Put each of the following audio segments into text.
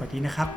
วัสดีนะครับ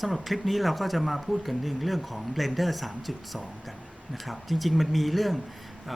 สำหรับคลิปนี้เราก็จะมาพูดกันเรื่องเรื่องของ Blender 3.2 กันนะครับ จริง ๆ มันมีเรื่องเอ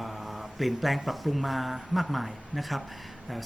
เปลี่ยนแปลงปรับปรุงมามากมายนะครับ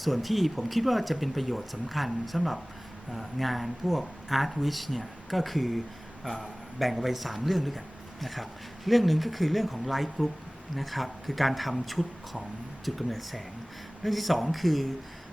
ส่วนที่ผมคิดว่าจะเป็นประโยชน์สำคัญสำหรับงานพวก Art Wish เนี่ยก็คือเออแบ่งออกไป 3 เรื่องด้วยกันนะครับ เรื่องหนึ่งก็คือเรื่องของ Light Group นะครับ คือการทำชุดของจุดกำเนิดแสง เรื่องที่ 2 คือ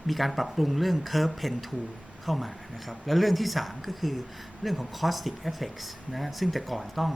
มีการปรับปรุงเรื่อง Curve Pen Tool เข้ามานะครับ และเรื่องที่ 3 ก็คือเรื่องของ Caustic Effects นะซึ่งแต่ก่อนต้อง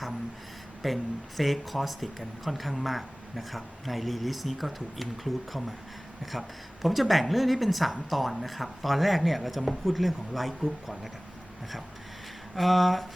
ทำเป็น Fake Caustic กันค่อนข้างมากนะครับ ใน Release นี้ก็ถูก Include เข้ามานะครับ ผมจะแบ่งเรื่องนี้เป็น 3 ตอนนะครับ ตอนแรกเนี่ยเราจะมาพูดเรื่องของ Light Group ก่อนแล้วกันนะครับ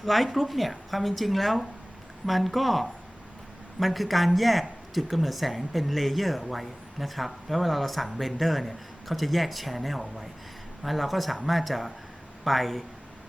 ไลท์กรุ๊ปเนี่ยความเป็นจริงแล้วมันก็มันคือการแยกจุดกำเนิดแสงเป็นเลเยอร์ไว้นะครับ แล้วเวลาเราสั่งเรนเดอร์เนี่ยเขาจะแยกแชแนลเอาไว้ มันเราก็สามารถจะไป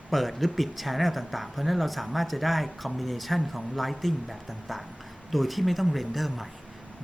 เปิดหรือปิดชแนลต่าง ๆ เพราะนั้นเราสามารถจะได้คอมบิเนชันของ Lighting แบบต่างๆ โดยที่ไม่ต้องเรนเดอร์ใหม่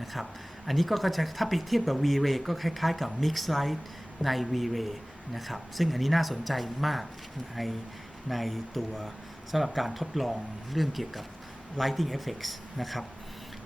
นะครับ อันนี้ก็จะถ้าไปเทียบกับ V-Ray ก็คล้ายๆกับ Mix Light ใน V-Ray นะครับ ซึ่งอันนี้น่าสนใจมากในในตัวสำหรับการทดลองเรื่องเกี่ยวกับ lighting effects นะครับ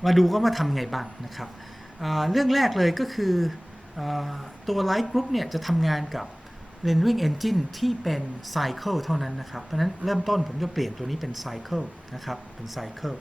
มาดูก็มาทำไงบ้างนะครับ เรื่องแรกเลยก็คืออตัว Light Group เนี่ยจะทำงานกับ Rendering Engine ที่เป็น Cycle เท่านั้นนะครับ เพราะฉะนั้นเริ่มต้นผมจะเปลี่ยนตัวนี้เป็น Cycle นะครับ เป็น Cycle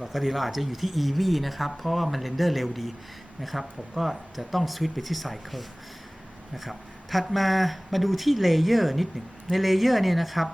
ปกติเราอาจจะอยู่ที่ EV นะครับ เพราะว่ามันเรนเดอร์เร็วดีนะครับ ผมก็จะต้องสวิตช์ไปที่ Cycle นะครับถัดมามาดูที่เลเยอร์นิดหนึ่งในเลเยอร์เนี่ยนะครับ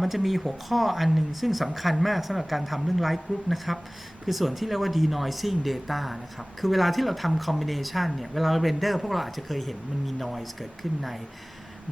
มันจะมีหัวข้ออันหนึ่งซึ่งสำคัญมากสำหรับการทำเรื่อง Light Group นะครับ คือส่วนที่เรียกว่า denoising data นะครับ คือเวลาที่เราทำ combination เนี่ย เวลาเรา render พวกเราอาจจะเคยเห็นมันมี noise เกิดขึ้นใน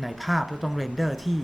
ในภาพแล้วต้อง render ที่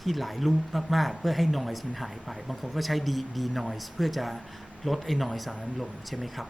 ที่หลายรูปมาก ๆ เพื่อให้ noise มันหายไป บางคนก็ใช้ de denoise เพื่อจะลดไอ้ noise เหล่านั้นลงใช่ไหมครับ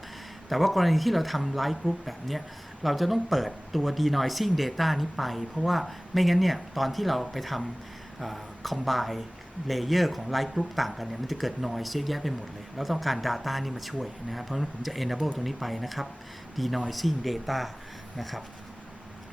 แต่ว่ากรณีที่เราทำ Light Group แบบเนี้ยเราจะต้องเปิดตัว denoising data นี้ไป เพราะว่าไม่งั้นเนี่ย ตอนที่เราไปทำ combine layer ของ light group ต่างกันเนี่ย มันจะเกิด noise เยอะแยะไปหมดเลย เราต้องการ data นี่มาช่วยนะครับ เพราะฉะนั้นผมจะ enable ตรงนี้ไปนะครับ denoising data นะครับ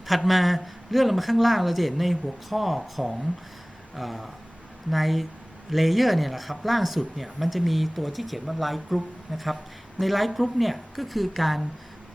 ถัดมาเลื่อนลงมาข้างล่างเราจะเห็นในหัวข้อของอใน layer เนี่ยแหละครับล่างสุดเนี่ยมันจะมีตัวที่เขียนว่า light group นะครับใน light group เนี่ยก็คือการ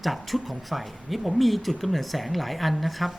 จัดชุดของไฟนี่ผมมีจุดกำเนิดแสงหลายอันนะครับ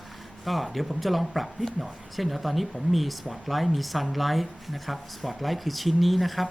ก็เดี๋ยวผมจะลองปรับนิดหน่อย เช่นเดียวตอนนี้ผมมี Spotlight มี Sunlight นะครับ Spotlight คือชิ้นนี้นะครับ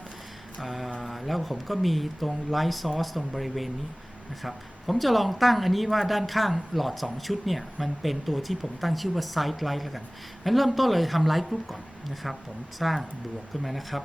แล้วผมก็มีตรง Light Source ตรงบริเวณนี้ นะครับ ผมจะลองตั้งอันนี้ว่าด้านข้างหลอด 2 ชุดเนี่ย มันเป็นตัวที่ผมตั้งชื่อว่า Side Light แล้วกันงั้นเริ่มต้นเลยทำ Light Group ก่อนนะครับ ผมสร้างบวกขึ้นมานะครับ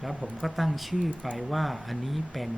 แล้วผมก็ตั้งชื่อไปว่าอันนี้เป็น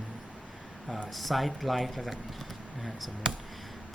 อ่า Side Light แล้วกันนะฮะสมมติ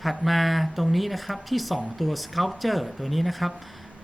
ถัดมาตรงนี้นะครับที่ 2 ตัว sculpture ตัวนี้นะครับ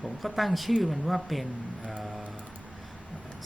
ผมก็ตั้งชื่อมันว่าเป็นเอ่อ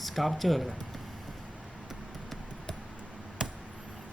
sculpture แล้วกัน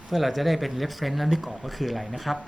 เพื่อเราจะได้เป็น reference แล้วนึกออกว่าคืออะไรนะครับ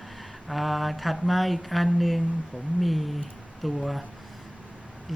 ถัดมาอีกอันหนึ่งผมมีตัว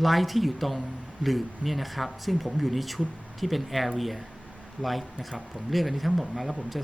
light ที่อยู่ตรงหลืบเนี่ยนะครับ ซึ่งผมอยู่ในชุดที่เป็น area light นะครับ ผมเลือกอันนี้ทั้งหมดมาแล้วผมจะ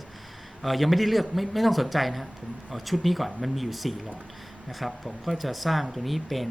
ยังไม่ได้เลือกไม่ไม่ต้องสนใจนะผมเอาชุดนี้ก่อนมันมีอยู่ 4 หลอดนะครับ ผมก็จะสร้างตัวนี้เป็น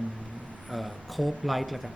โคบไลท์แล้วกัน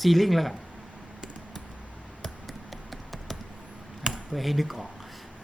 ซีลิงแล้วกันเพื่อให้นึกออก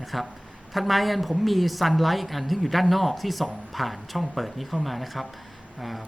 นะครับถัดมาอันผมมีซันไลท์อีกอันที่อยู่ด้านนอกที่ส่องผ่านช่องเปิดนี้เข้ามานะครับ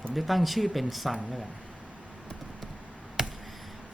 ผมจะตั้งชื่อเป็นซันแล้วกัน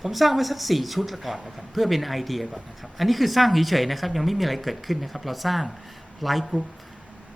ผมสร้างไว้สัก 4 ชุดก่อนแล้วกันเพื่อเป็นไอเดียก่อนนะครับ อันนี้คือสร้างเฉยๆนะครับ ยังไม่มีอะไรเกิดขึ้นนะครับ เราสร้าง Light Group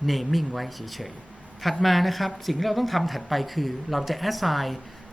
Naming ไว้เฉยๆ ถัดมานะครับ สิ่งที่เราต้องทำถัดไปคือ เราจะ assign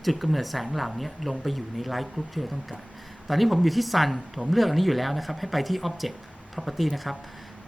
จุดกำเนิดแสงเหล่านี้ลงไปอยู่ใน Light Group ที่เราต้องการ ตอนนี้ผมอยู่ที่ Sun ผมเลือกอันนี้อยู่แล้วนะครับ ให้ไปที่ Object Property นะครับ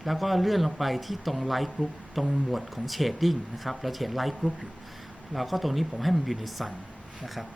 แล้วก็เลื่อนลงไปที่ตรง Light Group ตรงหมวดของ Shading นะครับ เราเขียน Light Group อยู่ เราก็ตรงนี้ผมให้มันอยู่ใน Sun นะครับ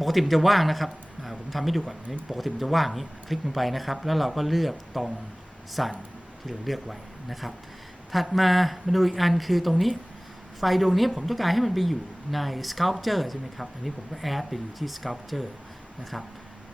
ปกติมันจะว่างนะครับ ผมทำให้ดูก่อนนี้ปกติมันจะว่างนี้ คลิกลงไปนะครับ แล้วเราก็เลือกตรงสันที่เราเลือกไว้นะครับ ถัดมามาดูอีกอันคือตรงนี้ไฟดวงนี้ผมต้องการให้มันไปอยู่ใน sculpture ใช่ไหมครับ อันนี้ผมก็แอดไปอยู่ที่ sculpture นะครับ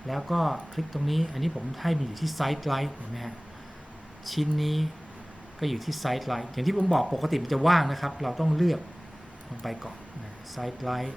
แล้วก็คลิกตรงนี้ อันนี้ผมให้มันอยู่ที่ side light เห็นไหมฮะ ชิ้นนี้ก็อยู่ที่ side light อย่างที่ผมบอกปกติมันจะว่างนะครับ เราต้องเลือกลงไปก่อนนะ side light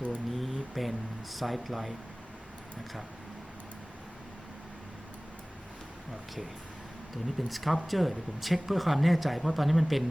ตัวนี้เป็น side light นะครับโอเคตัวนี้เป็น sculpture เดี๋ยวผมเช็คเพื่อความแน่ใจ เพราะตอนนี้มันเป็น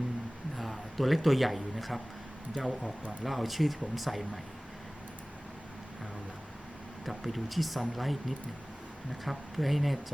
ตัวเล็กตัวใหญ่อยู่นะครับผมจะเอาออกก่อนแล้วเอาชื่อที่ผมใส่ใหม่เอาละกลับไปดูที่ sunlight นิดหนึ่งนะครับ เพื่อให้แน่ใจ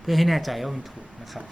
เพื่อให้แน่ใจว่ามันถูกนะครับ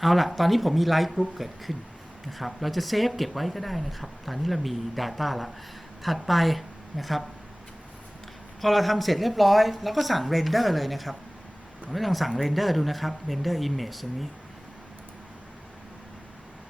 เอาละตอนนี้ผมมี light group เกิดขึ้นนะครับ เราจะเซฟเก็บไว้ก็ได้นะครับ ตอนนี้เรามี Data ละ ถัดไปนะครับ พอเราทำเสร็จเรียบร้อย เราก็สั่ง render เลยนะครับ ผมไม่ลองสั่ง render ดูนะครับ render image ตรงนี้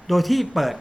โดยที่เปิด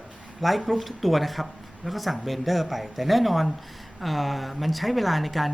light group ทุกตัวนะครับ แล้วก็สั่ง render ไป แต่แน่นอนออมันใช้เวลาในการ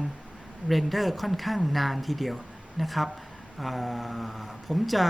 render ค่อนข้างนานทีเดียวนะครับ ผมจะ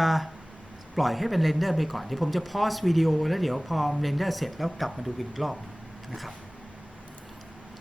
ปล่อยให้เป็น render ไปก่อน เดี๋ยวผมจะ pause วิดีโอแล้วเดี๋ยวพอ render เสร็จแล้วกลับมาดูอีกรอบนะครับ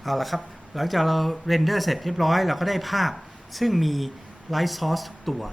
เอาละครับ หลังจากเราเรนเดอร์เสร็จเรียบร้อยเราก็ได้ภาพ ซึ่งมี Light Source ทุกตัว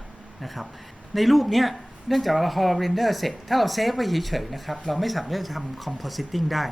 นะครับ ในรูปเนี้ยเนื่องจากเราพอเรนเดอร์เสร็จ ถ้าเราเซฟไว้เฉยๆนะครับ เราไม่สามารถจะทำ compositing ได้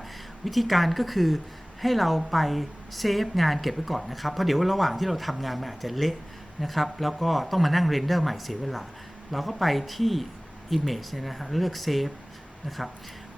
วิธีการก็คือให้เราไปเซฟงานเก็บไว้ก่อนนะครับ เพราะเดี๋ยวระหว่างที่เราทำงานมันอาจจะเละ นะครับ แล้วก็ต้องมานั่งเรนเดอร์ใหม่เสียเวลา เราก็ไปที่ image เนี่ยนะฮะเลือก save นะครับ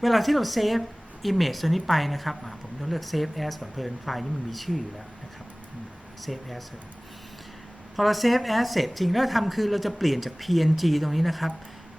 เวลาที่เราเซฟ image ตัวนี้ไปนะครับผมต้องเลือก save as ก่อนเพลินไฟล์นี้มันมีชื่ออยู่แล้วนะครับ save as พอเรา save as เสร็จสิ่งที่เราทำคือเราจะเปลี่ยนจาก png ตรงนี้นะครับ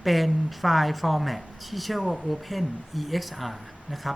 เป็นไฟล์ format ที่ชื่อว่า open exr นะครับ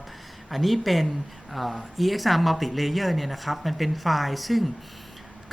อันนี้เป็นเอ่อ exr multi layer เนี่ยนะครับ มันเป็นไฟล์ซึ่ง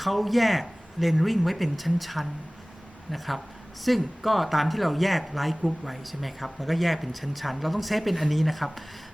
เขาแยก rendering ไว้เป็นชั้นๆนะครับ ซึ่งก็ตามที่เราแยก light group ไว้ใช่ไหมครับ มันก็แยกเป็นชั้นๆ เราต้องเซฟเป็นอันนี้นะครับ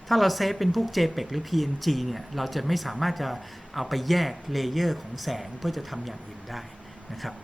ถ้าเราเซฟเป็นพวก JPEG หรือ PNG เนี่ย เราจะไม่สามารถจะเอาไปแยกเลเยอร์ของแสงเพื่อจะทำอย่างอื่นได้นะครับ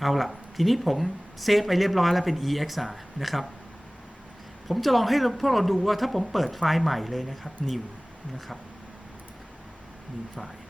เอาละทีนี้ผมเซฟไปเรียบร้อยแล้วเป็น EXR นะครับ ผมจะลองให้พวกเราดูว่าถ้าผมเปิดไฟล์ใหม่เลยนะครับ new นะครับ new ไฟล์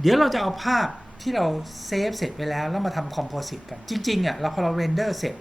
เดี๋ยวเราจะเอาภาพที่เราเซฟเสร็จไปแล้ว แล้วมาทำคอมโพสิตกัน จริงๆอะเราพอเราเรนเดอร์เสร็จ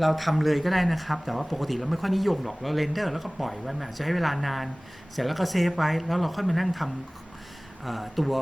เราทำเลยก็ได้นะครับ แต่ว่าปกติเราไม่ค่อยนิยมหรอกเราเรนเดอร์แล้วก็ปล่อยไว้มาจะใช้เวลานาน เสร็จแล้วก็เซฟไว้ แล้วเราค่อยมานั่งทำตัว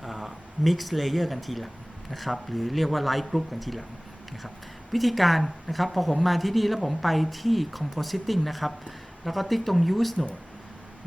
เอ่อ mix layer กันทีหลังนะครับ หรือเรียกว่า light group กันทีหลังนะครับ วิธีการนะครับ พอผมมาที่นี่แล้วผมไปที่ compositing นะครับ แล้วก็ติ๊กตรง use node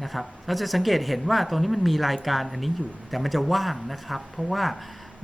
นะครับเราจะสังเกตเห็นว่าตรงนี้มันมีรายการอันนี้อยู่ แต่มันจะว่างนะครับ เพราะว่า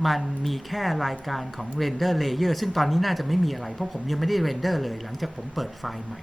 มันมีแค่รายการของ render layer ซึ่งตอนนี้น่าจะไม่มีอะไร เพราะผมยังไม่ได้ render เลย หลังจากผมเปิดไฟล์ใหม่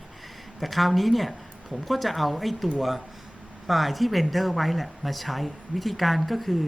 แต่คราวนี้เนี่ยผมก็จะเอาไอ้ตัวไฟล์ที่ render ไว้แหละมาใช้วิธีการก็คือ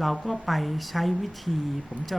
เราก็ไปใช้วิธี ผมจะ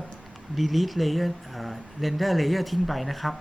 delete layer เอ่อ render layer ทิ้งไปนะครับ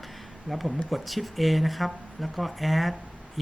แล้วผมก็กด shift A นะครับ แล้วก็ add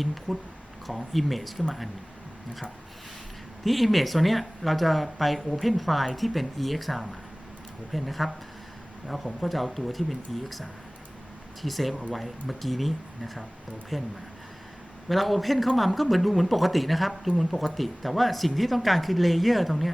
input ของ image ขึ้นมาอันหนึ่ง นะครับที่ image ตัวนี้เราจะไป open ไฟล์ที่เป็น exr มา open นะครับ แล้วผมก็จะเอาตัวที่เป็น exr ที่เซฟเอาไว้เมื่อกี้นี้นะครับ open มา เวลา open เข้ามา มันก็เหมือนดูเหมือนปกตินะครับ ดูเหมือนปกติ แต่ว่าสิ่งที่ต้องการคือ layer ตรงนี้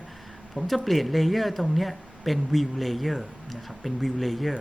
ผมจะเปลี่ยน layer ตรงนี้เป็น view layer นะครับ เป็น view layer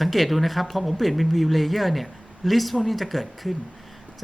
สังเกตดูนะครับ พอผมเปลี่ยนเป็น view layer เนี่ย list พวกนี้จะเกิดขึ้น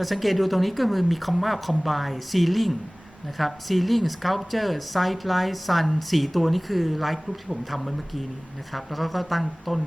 จะสังเกตดูตรงนี้ก็มือมีคำว่า combine ceiling นะครับ ceiling sculpture side light sun 4 ตัวนี้คือ light group ที่ผมทำเมื่อกี้นี้นะครับแล้วก็ก็ตั้งต้น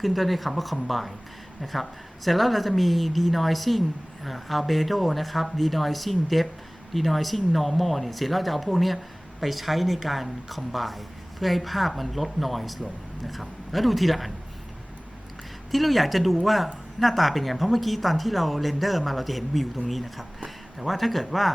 ขึ้นต้นด้วยคำว่า combine นะครับเสร็จแล้วเราจะมี denoising อ่า albedo นะครับ denoising depth denoising normal เนี่ยเสร็จแล้วจะเอาพวกนี้ไปใช้ในการ combine เพื่อให้ภาพมันลด noise ลงนะครับแล้วดูทีละอัน ที่เราอยากจะดูว่า หน้าตาเป็นไง เพราะเมื่อกี้ตอนที่เราเรนเดอร์มาเราจะเห็นวิวตรงนี้นะครับ แต่ว่าถ้าเกิดว่า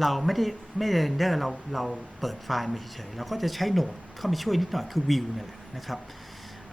เราไม่ได้ไม่เรนเดอร์เราเราเปิดไฟล์มาเฉยๆเราก็จะใช้โหนดเข้าไปช่วยนิดหน่อยคือวิวนี่แหละนะครับ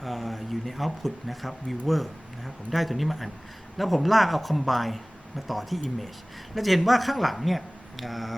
ออยู่ใน output นะครับ viewer นะครับผมได้ตัวนี้มาอัน แล้วผมลากเอา combine มาต่อที่ image แล้วจะเห็นว่าข้างหลังเนี่ย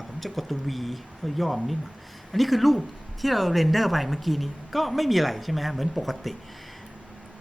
ผมจะกดตัว V เพื่อย่อมนิดหน่อยอันนี้คือรูปที่เราเรนเดอร์ไปเมื่อกี้นี้ก็ไม่มีอะไรใช่ไหมฮะเหมือนปกติ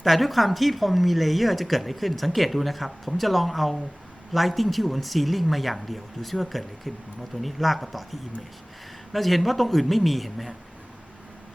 แต่ด้วยความที่พอมันมีเลเยอร์จะเกิดอะไรขึ้น สังเกตดูนะครับ ผมจะลองเอา lighting ที่อยู่บน ceiling มาอย่างเดียว ดูซิว่าเกิดอะไรขึ้นผมเอาตัวนี้ลากมาต่อที่ image เราจะเห็นว่าตรงอื่นไม่มีเห็นไหมฮะ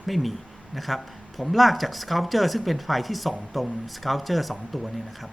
ไม่มีนะครับ ผมลากจาก sculpture ซึ่งเป็นไฟล์ที่สองตรง sculpture 2 ตัวเนี่ยนะครับ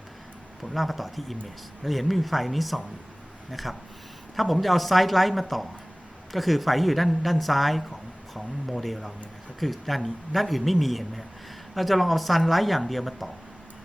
ผมลากมาต่อที่ image เราจะเห็นไม่มีไฟล์นี้สองนะครับถ้าผมจะเอาไซด์ไลท์มาต่อ ก็คือไฟที่อยู่ด้านด้านซ้ายของของโมเดลเราเนี่ยนะก็คือด้านนี้ด้านอื่นไม่มีเห็นไหมฮะ เราจะลองเอาซันไลท์อย่างเดียวมาต่อ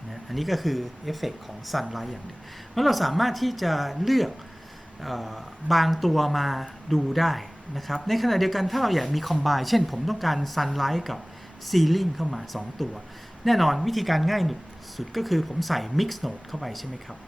นะอันนี้ก็คือเอฟเฟกของซันไลท์อย่างเดียวเพราะเราสามารถที่จะเลือกออบางตัวมาดูได้นะครับ ในขณะเดียวกันถ้าเราอยากมีคอมไบเช่นผมต้องการซันไลท์กับซีลิงเข้ามา 2 ตัว แน่นอนวิธีการง่ายสุดก็คือผมใส่ Mix Node เข้าไปใช่ไหมครับ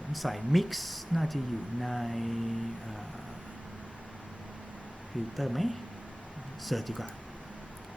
ผมใส่ Mix น่าจะอยู่ในฟิลเตอร์ไหมเสิร์ชดีกว่า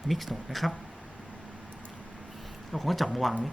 Mix Node นะครับ เราคงก็จับมาวางนี้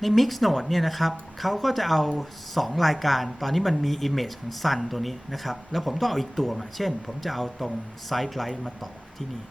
ใน Mix Node เนี่ยนะครับเขาก็จะเอา 2 รายการ ตอนนี้มันมี Image ของ Sun ตัวนี้นะครับ แล้วผมต้องเอาอีกตัวมา เช่น ผมจะเอาตรง Side Light มาต่อที่นี่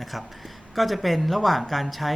นะครับ ก็จะเป็นระหว่างการใช้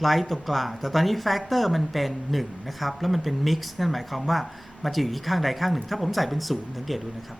ไลท์ตรงกลาง แต่ตอนนี้แฟกเตอร์มันเป็น 1 นะครับ แล้วมันเป็นมิกซ์นั่นหมายความว่า มันจะอยู่ที่ข้างใดข้างหนึ่ง ถ้าผมใส่เป็นศูนย์สังเกตดูนะครับ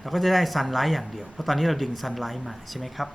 เราก็จะได้ซันไลท์อย่างเดียว เพราะตอนนี้เราดึงซันไลท์มาใช่ไหมครับ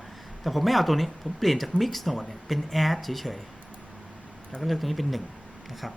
แต่ผมไม่เอาตัวนี้ ผมเปลี่ยนจากมิกซ์โนดเนี่ยเป็นแอดเฉยๆ แล้วก็เลือกตัวนี้เป็น 1 นะครับ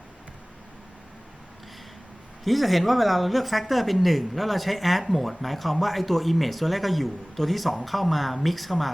ทีนี้จะเห็นว่าเวลาเราเลือกแฟกเตอร์เป็น 1 แล้วเราใช้ add mode หมายความว่าไอตัว image ตัวแรกก็อยู่ ตัวที่ 2 เข้ามา mix เข้ามา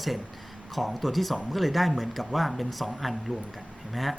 100%ของตัวที่ 2 มันก็เลยได้เหมือนกับว่าเป็น 2 อันรวมกันเห็นไหมฮะ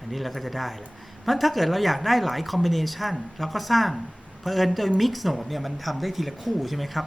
อันนี้เราก็จะได้แล้วเพราะถ้าเกิดเราอยากได้หลายคอมบิเนชันเราก็สร้างเพอิญโดย mix node เนี่ยมันทำได้ทีละคู่ใช่ไหมครับ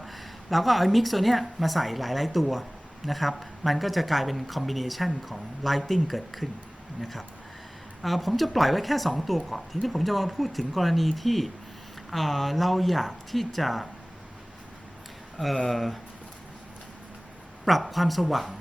เราก็เอา mix ตัวเนี้ยมาใส่หลาย ๆ ตัว นะครับ มันก็จะกลายเป็นคอมบิเนชันของ lighting เกิดขึ้นนะครับผมจะปล่อยไว้แค่ 2 ตัวก่อน ทีนี้ผมจะมาพูดถึงกรณีที่เราอยากที่จะปรับความสว่าง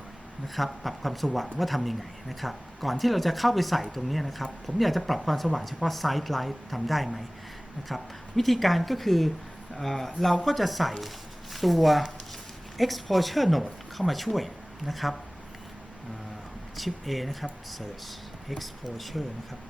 นะครับ ปรับความสว่างว่าทำยังไงนะครับ ก่อนที่เราจะเข้าไปใส่ตรงนี้นะครับ ผมอยากจะปรับความสว่างเฉพาะ side light ทำได้ไหมนะครับ วิธีการก็คือเอเราก็จะใส่ตัว exposure node เข้ามาช่วยนะครับชิป A นะครับ search exposure นะครับ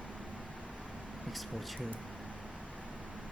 exposure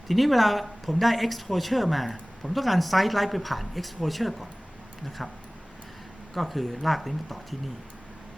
ทีนี้เวลาผมได้ exposure มา ผมต้องการ side light ไปผ่าน exposure ก่อนนะครับ ก็คือลากนี้ไปต่อที่นี่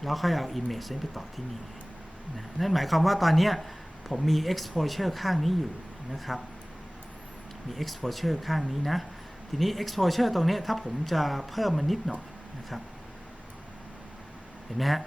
แล้วค่อยเอา image นี้ไปต่อที่นี่นะนั่นหมายความว่าตอนนี้ผมมี exposure ข้างนี้อยู่นะครับ มี exposure ข้างนี้นะ ทีนี้ exposure ตรงนี้ถ้าผมจะเพิ่มมันนิดหน่อยนะครับ เห็นไหมฮะ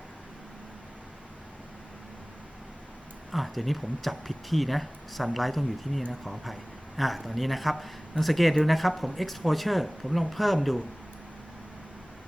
อะเดี๋ยวนี้ผมจับผิดที่นะ sunlight ต้องอยู่ที่นี่นะ ขออภัยอ่าตอนนี้นะครับลองสังเกตดูนะครับผม exposure ผมลองเพิ่มดู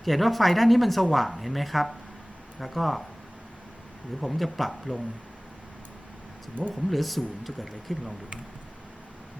เห็นว่าไฟด้านนี้มันสว่างเห็นไหมครับ แล้วก็ หรือผมจะปรับลง สมมติผมเหลือศูนย์จะเกิดอะไรขึ้นลองดู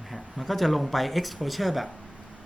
นะฮะมันก็จะลงไป exposure แบบ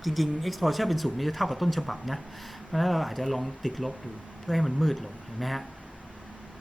จริงๆ exposure เป็นศูนย์นี่จะเท่ากับต้นฉบับนะ เพราะฉะนั้นเราอาจจะลองติดลบดูเพื่อให้มันมืดลงเห็นไหมฮะ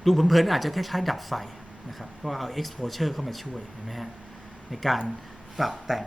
ดูเผินๆอาจจะคล้ายๆดับไฟนะครับ ก็เอา exposure เข้ามาช่วยเห็นไหมฮะในการปรับแต่ง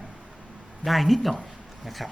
ได้นิดหน่อยนะครับ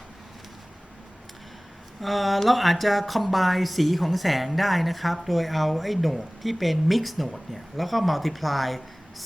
เราอาจจะ combine สีของแสงได้นะครับ โดยเอาไอ้โหนดที่เป็น mix node เนี่ย แล้วก็ multiply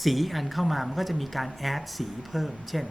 สีอันเข้ามา มันก็จะมีการ add สีเพิ่ม เช่น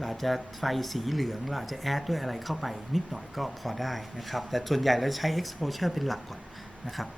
เราจะไฟสีเหลืองเราจะ add ด้วยอะไรเข้าไปนิดหน่อยก็พอได้นะครับ แต่ส่วนใหญ่เราใช้ exposure เป็นหลักก่อนนะครับ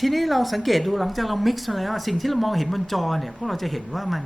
ทีนี้เราสังเกตดูหลังจากเรา mix มาแล้ว สิ่งที่เรามองเห็นบนจอเนี่ยพวกเราจะเห็นว่ามัน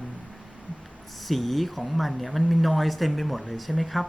สีของมันเนี่ยมันมี noise เต็มไปหมดเลยใช่ไหมครับ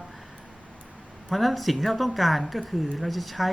เพราะนั้นสิ่งที่เราต้องการก็คือเราจะใช้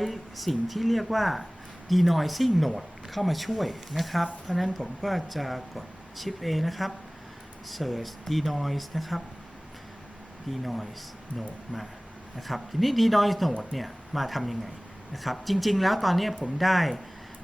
สิ่งที่เรียกว่า denoising node เข้ามาช่วยนะครับ เพราะนั้นผมก็จะกด shift A นะครับ search denoise นะครับ denoise node มานะครับทีนี้ denoise node เนี่ยมาทำยังไงนะครับจริงๆ แล้วตอนนี้ผมได้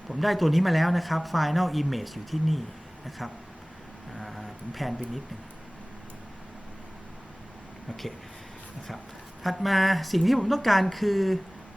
ผมได้ตัวนี้มาแล้วนะครับ final image อยู่ที่นี่นะครับผมแพนไปนิดหนึ่งโอเคนะครับถัดมาสิ่งที่ผมต้องการคือ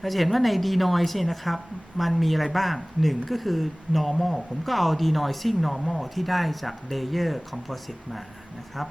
เราจะเห็นว่าใน denoise เนี่ยนะครับ มันมีอะไรบ้าง 1 ก็คือ normal ผมก็เอา denoising normal ที่ได้จาก layer composite มานะครับ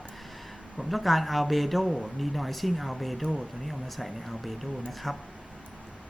ผมต้องการ albedo denoising albedo ตัวนี้เอามาใส่ใน albedo นะครับ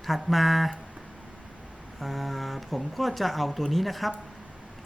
ถัดมาผมก็จะเอาตัวนี้นะครับ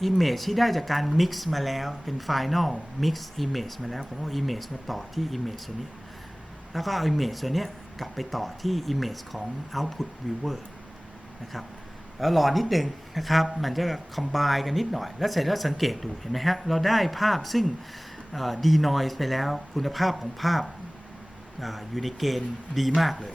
image ที่ได้จากการ mix มาแล้วเป็น final mix image มาแล้ว ผมเอา image มาต่อที่ image ตัวนี้ แล้วก็เอา image ส่วนี้ กลับไปต่อที่ image ของ output viewer นะครับแล้วรอนิดนึงนะครับ มันจะ combine กันนิดหน่อย แล้วเสร็จแล้วสังเกตดูเห็นไหมฮะ เราได้ภาพซึ่งดีนอยส์ไปแล้ว คุณภาพของภาพออยู่ในเกณฑ์ดีมากเลย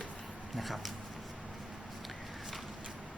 นะครับ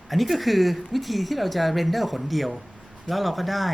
อันนี้ก็คือวิธีที่เราจะเรนเดอร์หนเดียว แล้วเราก็ได้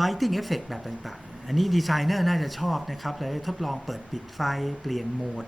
lighting effect แบบต่างๆ อันนี้ดีไซเนอร์น่าจะชอบนะครับเลยทดลองเปิดปิดไฟ เปลี่ยนโหมด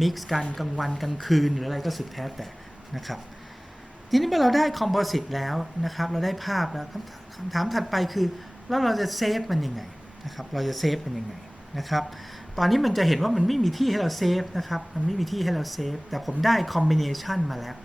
มิกซ์กันกลางวันกลางคืนหรืออะไรก็สุดแท้แต่นะครับ ทีนี้เมื่อเราได้คอมโพสิตแล้วนะครับ เราได้ภาพแล้วคำถามคำถามถัดไปคือ แล้วเราจะเซฟมันยังไงนะครับ เราจะเซฟมันยังไงนะครับ ตอนนี้มันจะเห็นว่ามันไม่มีที่ให้เราเซฟนะครับ มันไม่มีที่ให้เราเซฟ แต่ผมได้คอมบิเนชันมาแล้ว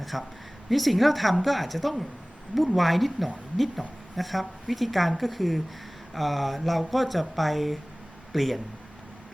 นะครับนี่สิ่งที่เราทำก็อาจจะต้องวุ่นวายนิดหน่อยนิดหน่อยนะครับ วิธีการก็คือเอเราก็จะไปเปลี่ยน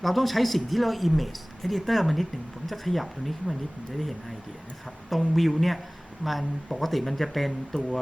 เราต้องใช้สิ่งที่เรา image editor มานิดหนึ่ง ผมจะขยับตรงนี้ขึ้นมานิดผมจะได้เห็นไอเดียนะครับ ตรงวิวเนี่ย มันปกติมันจะเป็นตัว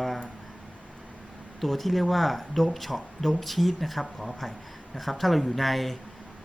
ตัวที่เรียกว่า dope shot dope sheet นะครับ ขออภัยนะครับ ถ้าเราอยู่ใน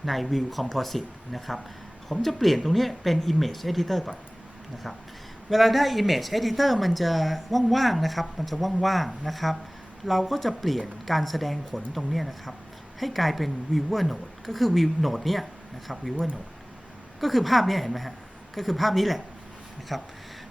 ใน view composite นะครับ ผมจะเปลี่ยนตรงนี้เป็น image editor ก่อนนะครับ เวลาได้ image editor มันจะว่างๆนะครับ มันจะว่างๆนะครับ เราก็จะเปลี่ยนการแสดงผลตรงนี้นะครับ ให้กลายเป็น viewer node ก็คือ view node เนี่ยนะครับ viewer node ก็คือภาพนี้เห็นไหมฮะ ก็คือภาพนี้แหละนะครับ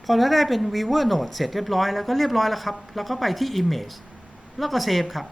พอเราได้เป็น viewer node เสร็จเรียบร้อยแล้วก็เรียบร้อยแล้วครับ แล้วก็ไปที่ image แล้วก็เซฟครับ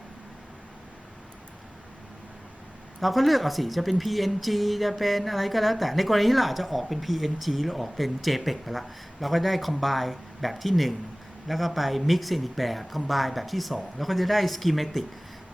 เราก็เลือกเอาสิ จะเป็น PNG จะเป็นอะไรก็แล้วแต่ ในกรณีนี้เราอาจจะออกเป็น PNG หรือออกเป็น JPEG ไปละ เราก็ได้ combine แบบที่ 1 แล้วก็ไป mix อีกแบบ combine แบบที่ 2 แล้วก็จะได้ schematic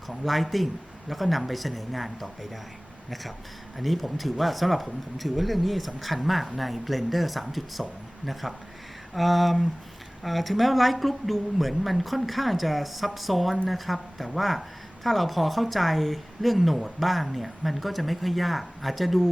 ของ lighting แล้วก็นำไปเสนองานต่อไปได้นะครับ อันนี้ผมถือว่าสำหรับผมผมถือว่าเรื่องนี้สำคัญมากใน Blender 3.2 นะครับถึงแม้ว่า Light Group ดูเหมือนมันค่อนข้างจะซับซ้อนนะครับ แต่ว่าถ้าเราพอเข้าใจเรื่องโหนดบ้างเนี่ย มันก็จะไม่ค่อยยาก อาจจะดู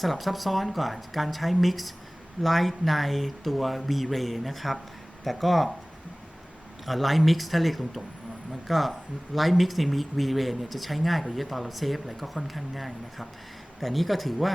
สลับซับซ้อนกว่าการใช้ Mix Light ในตัว V-Ray นะครับ แต่ก็ไลท์มิกซ์ถ้าเรียกตรงๆ มันก็ไลท์มิกซ์ใน V-Ray เนี่ยจะใช้ง่ายกว่าเยอะตอนเราเซฟอะไรก็ค่อนข้างง่ายนะครับ แต่นี้ก็ถือว่า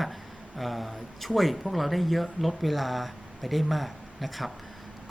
ช่วยพวกเราได้เยอะลดเวลาไปได้มากนะครับ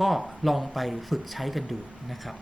ก็ลองไปฝึกใช้กันดูนะครับ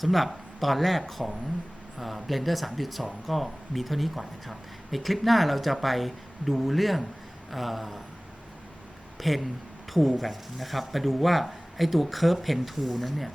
สำหรับตอนแรกของเอ่อ Blender 3.2 ก็มีเท่านี้ก่อนนะครับ ในคลิปหน้าเราจะไปดูเรื่องเอ่อ Pen Tool กันนะครับ มาดูว่าไอตัว Curve Pen Tool นั้นเนี่ย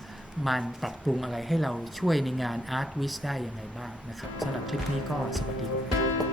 มันปรับปรุงอะไรให้เราช่วยในงานอาร์ตวิสได้ยังไงบ้างนะครับสำหรับคลิปนี้ก็สวัสดีครับ